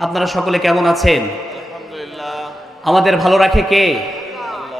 আপনারা সকলে কেমন আছেন? আমাদের ভালো রাখে কে?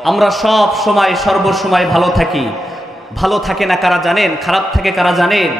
আমরা সব সময়, সর্বসময় ভালো থাকি। ভালো থাকে না কারা জানেন? খারাপ থাকে কারা জানেন?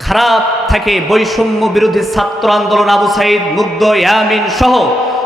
খারাপ থাকে বৈষম্য বিরোধী ছাত্র আন্দোলন আবু সাইদ, মুগ্ধ, ইয়ামিন সহ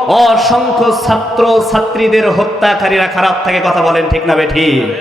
অসংখ্য ছাত্র ছাত্রীদের হত্যাকারীরা খারাপ থাকে, কথা বলেন ঠিক না বেঠি?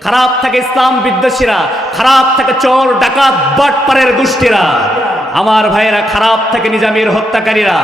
খারাপ থাকে ইসলাম বিদ্বেষীরা, খারাপ থাকে চোর, ডাকাত, বাটপারের গোষ্ঠীরা। আমার ভাইয়েরা খারাপ থেকে নিজামের হত্যাকারীরা,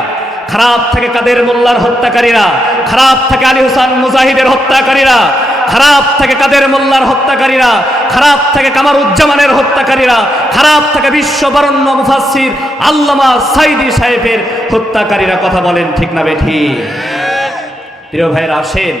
খারাপ থেকে কাদের মোল্লার হত্যাকারীরা, খারাপ থাকে আলী হুসান মুজাহিদের হত্যাকারীরা, খারাপ থেকে কাদের মোল্লার হত্যাকারীরা, খারাপ থাকে কামারুজ্জামানের হত্যাকারীরা, খারাপ থেকে বিশ্ববরণ্য মুফাসসির আল্লামা সাইদি সাহেবের হত্যাকারীরা কথা বলেন ঠিক না বেঠি প্রিয় ভাইয়েরা, আসেন।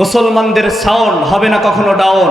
মুসলমানদের সাউন্ড হবে না কখনো ডাউন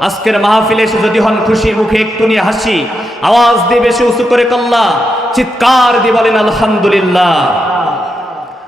আজকের মাহফিলে এসে যদি হন খুশি, মুখে একটু নিয়ে হাসি। আওয়াজ দিয়ে বেশি উঁচু করে কল্লা। চিৎকার দিয়ে বলেন, আলহামদুলিল্লাহ।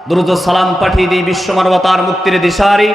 দ্রুত সালাম পাঠিয়ে দিই বিশ্ব মানবতার মুক্তির দিশারি।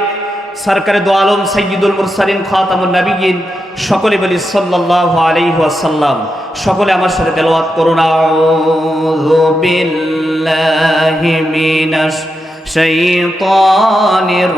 সরকারে দো আলম সৈয়দুল মুরসালিন, খাতামুন নবীন সকলে বলি, সাল্লাল্লাহু আলাইহি ওয়াসাল্লাম। সকলে আমার সাথে তেলাওয়াত করুন। আউযু বিল্লাহি মিনাশ শাইতানির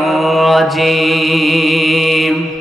রাজিম।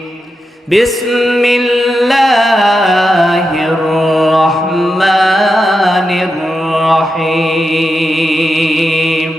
بسم الله الرحمن الرحيم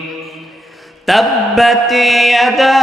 تبت يدا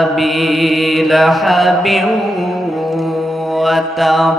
أبي لحب وتب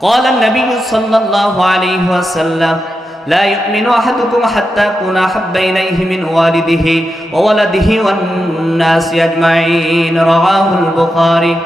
قال النبي صلى الله عليه وسلم لا يؤمن أحدكم حتى أكون أحب إليه من والده وولده والناس أجمعين رواه البخاري.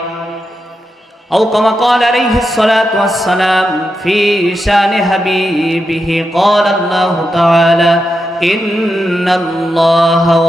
أو كما قال عليه الصلاة والسلام في شان حبيبه قال الله تعالى إن الله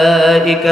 وملائكته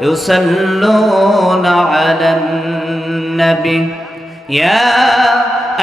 يصلون على النبي. يا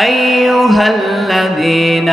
أيها الذين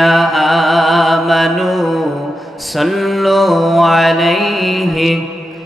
آمنوا صلوا عليه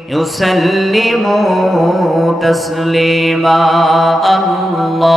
يسلموا تسليما.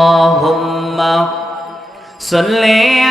اللهم صل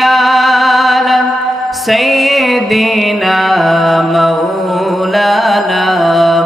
على سيدنا مولانا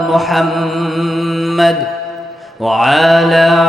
محمد وعلى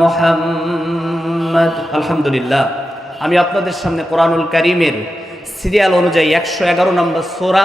মুহাম্মদ। আলহামদুলিল্লাহ, আমি আপনাদের সামনে কোরআনুল কারিমের সিরিয়াল অনুযায়ী একশো এগারো নম্বর সোরা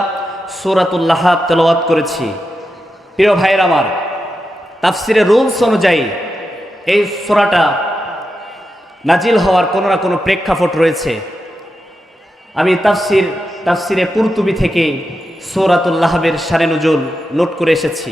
সোরাতুল্লাহ তেলাওয়াত করেছি। প্রিয় ভাইয়ের আমার, তাফসিরের রুলস অনুযায়ী এই সোরাটা নাজিল হওয়ার কোনো না কোনো প্রেক্ষাপট রয়েছে। আমি তাফসির, তাফসিরে পুরতুবি থেকে সৌরাতুল্লাহাবের সারে নজুল নোট করে এসেছি।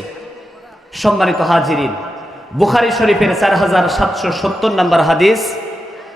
সম্মানিত হাজিরিন, বুখারি শরীফের চার হাজার সাতশো সত্তর নম্বর হাদিস,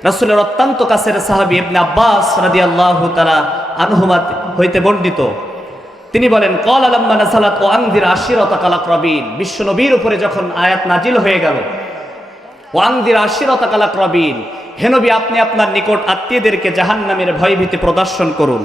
রাসুলের অত্যন্ত কাছের সাহাবি ইবনে আব্বাস রাদি আল্লাহ তালা আনহুমাত হইতে বর্ণিত। তিনি বলেন কল আলাম্মা নাসালাত ও আংদির আশিরতা কালাক রবিন বিশ্ব নবীর উপরে যখন আয়াত নাজিল হয়ে গেল ওয়াংদির আশিরতা কালাক রবিন হেনবি আপনি আপনার নিকট আত্মীয়দেরকে জাহান্নামের ভয়ভীতি প্রদর্শন করুন।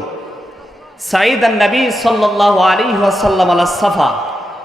সাইদ আন নবী সাল্লাহ আলী ওয়াসাল্লাম আলা সাফা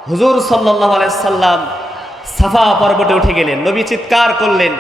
হুজুর সাল্লাহ আলাইসাল্লাম সাফা পর্বতে উঠে গেলেন, নবী চিৎকার করলেন,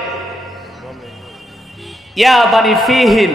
ইয়া বানি ফিহিল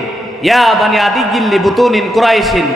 ইয়া বানি আদিগিল্লি বুতুনিন কুরাইশিন।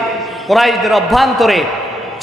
কুরাইশদের অভ্যন্তরে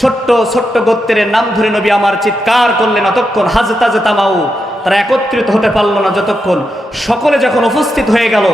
ছোট্ট ছোট্ট গোত্রের নাম ধরে নবী আমার চিৎকার করলেন, অতক্ষণ হাজতা জেতামাউ তারা একত্রিত হতে পারল না যতক্ষণ। সকলে যখন উপস্থিত হয়ে গেল,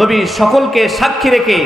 নবী সকলকে সাক্ষী রেখে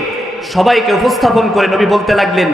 সবাইকে উপস্থাপন করে নবী বলতে লাগলেন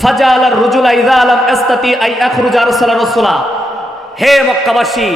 ফাজা রুজুলা ইদা আলাম এস্তাতি আই আখরুজা রসুলা রসুলা। হে মক্কাবাসী,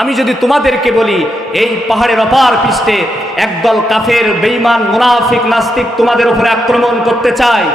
আমি যদি তোমাদেরকে বলি, এই পাহাড়ের অপার পৃষ্ঠে একদল কাফের, বেঈমান, মুনাফিক, নাস্তিক তোমাদের উপরে আক্রমণ করতে চায়,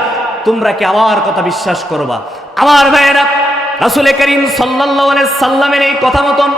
তোমরা কি আমার কথা বিশ্বাস করবা? আমার ভাইয়েরা, রাসুল করিম আলাইহি সাল্লামের এই কথা মতন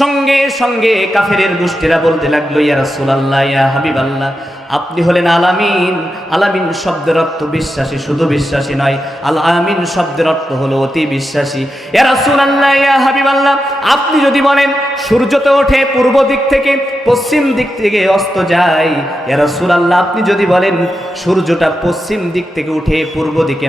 সঙ্গে সঙ্গে কাফেরের গোষ্ঠীরা বলতে লাগল, ইয়া রাসূলুল্লাহ, ইয়া হাবিবাল্লাহ। আপনি হলেন আলামিন। আলামিন শব্দের অর্থ বিশ্বাসী শুধু বিশ্বাসী নয়। আল আমিন শব্দের অর্থ হলো অতি বিশ্বাসী। ইয়া রাসূলুল্লাহ ইয়া হাবিবাল্লাহ আপনি যদি বলেন সূর্য তো ওঠে পূর্ব দিক থেকে পশ্চিম দিক থেকে অস্ত যায়। ইয়া রাসূলুল্লাহ আপনি যদি বলেন সূর্যটা পশ্চিম দিক থেকে উঠে পূর্ব দিকে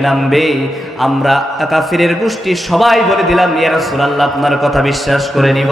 নামবে আমরা কাফিরের গোষ্ঠী সবাই বলে দিলাম ইয়া রাসূলুল্লাহ আপনার কথা বিশ্বাস করে নিব।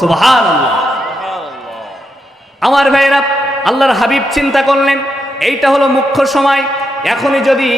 সুবহানাল্লাহ। আমার ভাইয়েরা আল্লাহর হাবিব চিন্তা করলেন, এইটা হলো মুখ্য সময়। এখনই যদি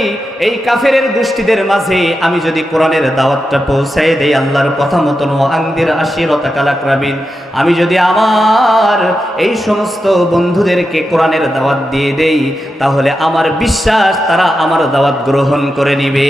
এই কাফেরের গোষ্ঠীদের মাঝে আমি যদি কোরআনের দাওয়াতটা পৌঁছাই দেই, আল্লাহর কথা মতন আঙ্গির আশিরতা কালাক্রাবিন আমি যদি আমার এই সমস্ত বন্ধুদেরকে কোরআনের দাওয়াত দিয়ে দেই, তাহলে আমার বিশ্বাস তারা আমার দাওয়াত গ্রহণ করে নিবে।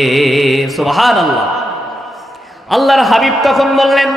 সুবহান আল্লাহ আল্লাহর হাবিব তখন বললেন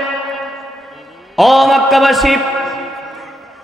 মক্কাবাসী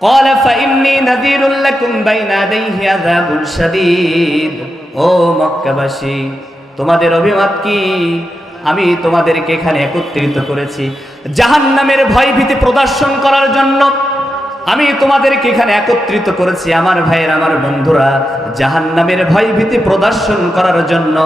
قال فإني نذير لكم بين يديه عذاب شديد ও মক্কাবাসী তোমাদের অভিমত কি আমি তোমাদেরকে এখানে একত্রিত করেছি জাহান্নামের ভয়ভীতি প্রদর্শন করার জন্য আমি তোমাদেরকে এখানে একত্রিত করেছি আমার ভাইয়ের আমার বন্ধুরা জাহান্নামের ভয়ভীতি প্রদর্শন করার জন্য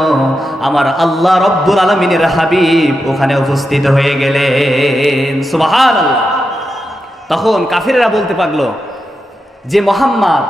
আমার আল্লাহ রব্বুল আলমিনের হাবিব ওখানে উপস্থিত হয়ে গেলেন সুবহানাল্লাহ তখন কাফিরেরা বলতে পারল, যে মোহাম্মদ,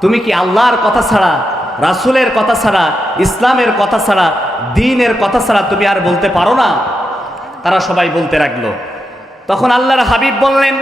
তুমি কি আল্লাহর কথা ছাড়া, রাসুলের কথা ছাড়া, ইসলামের কথা ছাড়া, দিনের কথা ছাড়া তুমি আর বলতে পারো না? তারা সবাই বলতে লাগল। তখন আল্লাহর হাবিব বললেন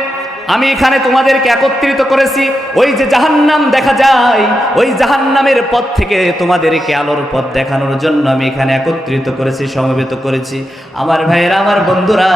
আমি এখানে তোমাদেরকে একত্রিত করেছি, ওই যে জাহান্নাম দেখা যায়, ওই জাহান্নামের পথ থেকে তোমাদেরকে আলোর পথ দেখানোর জন্য আমি এখানে একত্রিত করেছি, সমবেত করেছি। আমার ভাইয়েরা, আমার বন্ধুরা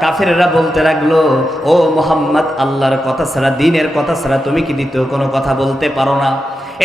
কাফেরা বলতে লাগল, ও মোহাম্মদ, আল্লাহর কথা ছাড়া, দিনের কথা ছাড়া তুমি কি দ্বিতীয় কোনো কথা বলতে পারো না?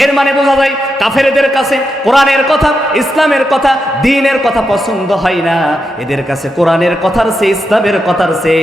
এর মানে বোঝা যায় কাফেরদের কাছে কোরআনের কথা, ইসলামের কথা, দিনের কথা পছন্দ হয় না। এদের কাছে কোরআনের কথার সে ইসলামের কথার সে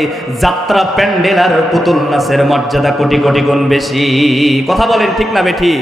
যাত্রা প্যান্ডেল আর পুতুল নাচের মর্যাদা কোটি কোটি গুণ বেশি। কথা বলেন ঠিক না বেঠি?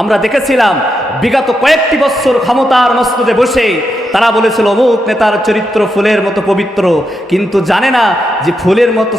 আমরা দেখেছিলাম বিগত কয়েকটি বছর ক্ষমতার মস্তদে বসে তারা বলেছিল, অমুক নেতার চরিত্র ফুলের মতো পবিত্র, কিন্তু জানে না যে ফুলের মতো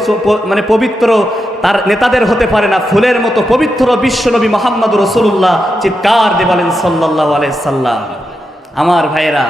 মানে পবিত্র তার নেতাদের হতে পারে না। ফুলের মতো পবিত্র বিশ্বনবী মোহাম্মদ রসুল্লাহ চিৎকার দিয়ে বলেন সাল্লাহ আলাইসাল্লাম আমার ভাইয়েরা,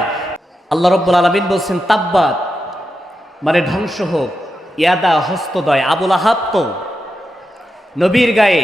আল্লাহ রব্বুল আলমিন বলছেন, তাব্বাত মানে ধ্বংস হোক, ইয়াদা হস্তদয়, আবুল আহাব তো নবীর গায়ে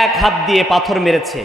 এক হাত দিয়ে পাথর মেরেছে।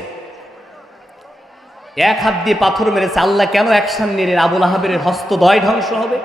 এক হাত দিয়ে পাথর মেরেছে। আল্লাহ কেন অ্যাকশন নিলেন আবুল আহাবের হস্তদয় ধ্বংস হবে?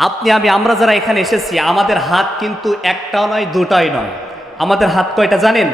আপনি, আমি, আমরা যারা এখানে এসেছি, আমাদের হাত কিন্তু একটাও নয়, দুটাই নয়। আমাদের হাত কয়টা জানেন?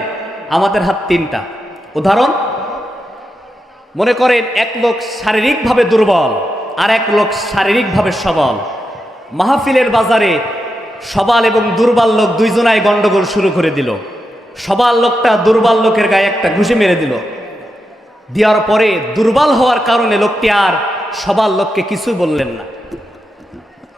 আমাদের হাত তিনটা। উদাহরণ, মনে করেন এক লোক শারীরিকভাবে দুর্বল, আর এক লোক শারীরিকভাবে সবল। মাহফিলের বাজারে সবাল এবং দুর্বল লোক দুইজনায় গণ্ডগোল শুরু করে দিল। সবাল লোকটা দুর্বল লোকের গায়ে একটা ঘুষি মেরে দিল। দেওয়ার পরে দুর্বল হওয়ার কারণে লোকটি আর সবার লোককে কিছু বললেন না।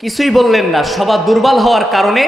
কিছুই বললেন না। সবার দুর্বল হওয়ার কারণে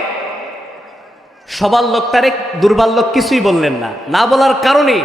সবার লোকটারে দুর্বল লোক কিছুই বললেন না। না বলার কারণে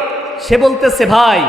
সে বলতেছে, ভাই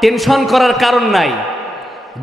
টেনশন করার কারণ নাই,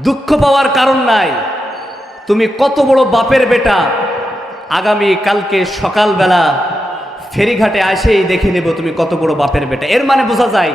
দুঃখ পাওয়ার কারণ নাই। তুমি কত বড় বাপের বেটা। আগামী কালকে সকালবেলা ফেরিঘাটে আসেই দেখে নেব তুমি কত বড় বাপের বেটা। এর মানে বোঝা যায়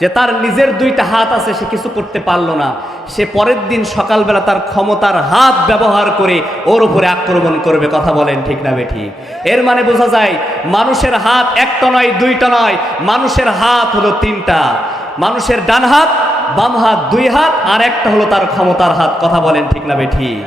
যে তার নিজের দুইটা হাত আছে, সে কিছু করতে পারল না। সে পরের দিন সকালবেলা তার ক্ষমতার হাত ব্যবহার করে ওর উপরে আক্রমণ করবে, কথা বলেন ঠিক না বেঠি? এর মানে বোঝা যায়, মানুষের হাত একটা নয়, দুইটা নয়, মানুষের হাত হলো তিনটা। মানুষের ডান হাত, বাম হাত দুই হাত, আর একটা হলো তার ক্ষমতার হাত, কথা বলেন ঠিক না বেঠি?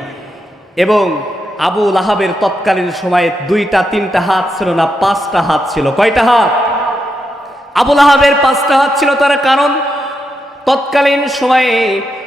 এবং আবু লাহাবের তৎকালীন সময়ে দুইটা, তিনটা হাত ছিল না, পাঁচটা হাত ছিল। কয়টা হাত? আবুল আহাবের পাঁচটা হাত ছিল তার কারণ। তৎকালীন সময়ে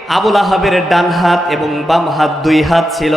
আবুল আহাবের ডান হাত এবং বাম হাত দুই হাত ছিল।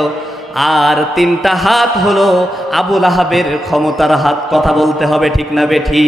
আর তিনটা হাত হলো আবুল আহাবের ক্ষমতার হাত। কথা বলতে হবে ঠিক না বেঠি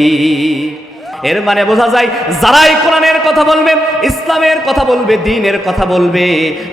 এর মানে বোঝা যায়, যারাই কোরআনের কথা বলবে, ইসলামের কথা বলবে, দিনের কথা বলবে,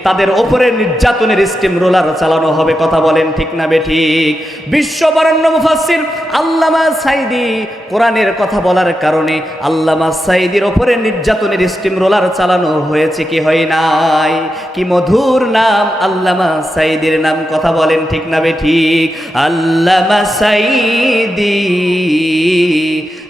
তাদের ওপরে নির্যাতনের স্টিম রোলার চালানো হবে, কথা বলেন ঠিক না বেঠিক বিশ্ববরণ্য মুফাসসির আল্লামা সাইদি কোরআনের কথা বলার কারণে আল্লামা সাইদির ওপরে নির্যাতনের স্টিম রোলার চালানো হয়েছে কি হয় নাই? কি মধুর নাম, আল্লামা সাইদির নাম, কথা বলেন ঠিক না বেঠিক আল্লামা সাইদি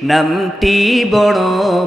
নামটি বড়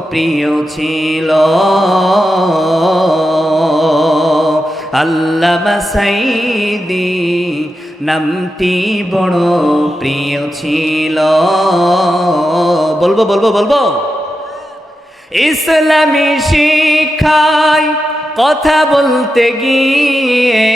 প্রিয় ছিল। আল্লামা সাইদি, নামটি বড় প্রিয় ছিল। বলব বলব বলব। ইসলামী শিক্ষায় কথা বলতে গিয়ে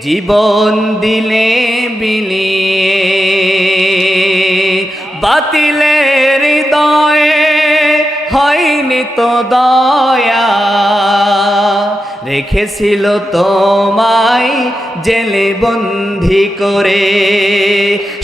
জীবন দিলে বিলিয়ে হয়নি তো দয়া রেখেছিল তোমায় জেলে বন্দি করে।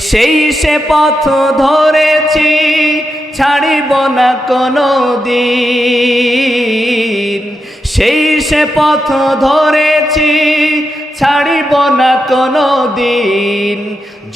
সেই সে পথ ধরেছি, ছাড়িব না কোনো দিন সেই সে পথ ধরেছি, ছাড়িব না কোনো দিন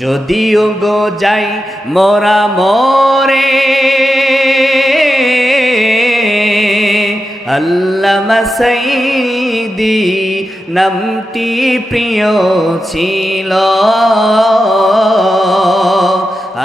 যদিও গো যাই মরা মরে আল্লামা সাইদি নামটি প্রিয় ছিল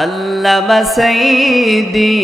আল্লামা সাইদি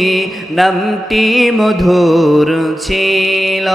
নামটি মধুর ছিল।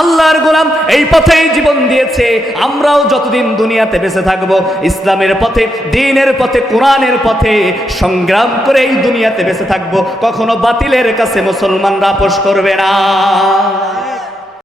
আল্লাহর গোলাম এই পথেই জীবন দিয়েছে। আমরাও যতদিন দুনিয়াতে বেঁচে থাকব, ইসলামের পথে, দিনের পথে, কোরআনের পথে সংগ্রাম করে এই দুনিয়াতে বেঁচে থাকব। কখনো বাতিলের কাছে মুসলমানরা আপোষ করবে না।